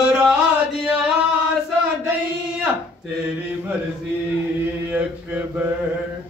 مرادیاں سادیاں تیری مرضی اکبر،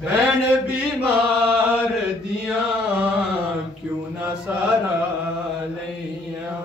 بہن بیمار دیاں، کیوں نہ سارا لیاں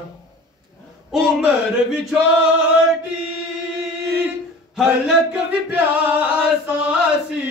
عمر بھی چھوٹی، حلق بھی پیاسا سی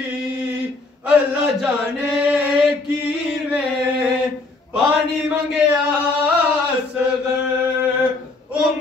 اللہ جانے کی میں پانی منگیا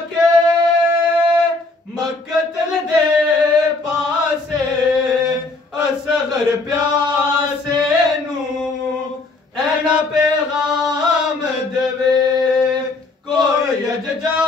ਕੇ ਮਕਤਲ ਦੇ ਪਾਸੇ ਅਸਗਰ ਪਿਆਸੇ ਨੂੰ ਐਨਾ ਪੈਗਾਮ ਦੇਵੇ। ਕੋਈ ਅਜਜਾ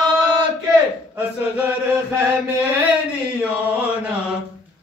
ਕੇ ਅਸਗਰ ਖੈਮੇ ਨਹੀਂ ਆਉਣਾ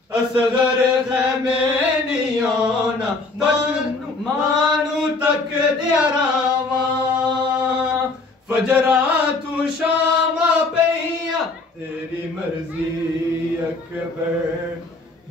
ਅਸਗਰ ਖੈਮੇ ਨਹੀਂ ਆਉਣਾ ਬਸ ਮਾਨੂ ਤੱਕ ਦਿਆਰਾ رات و شام پہیا تیری مرضی اکبر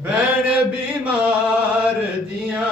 بین بیمار دیاں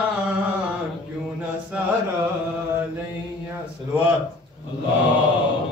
کیوں نہ سارا لیا سلوات اللہ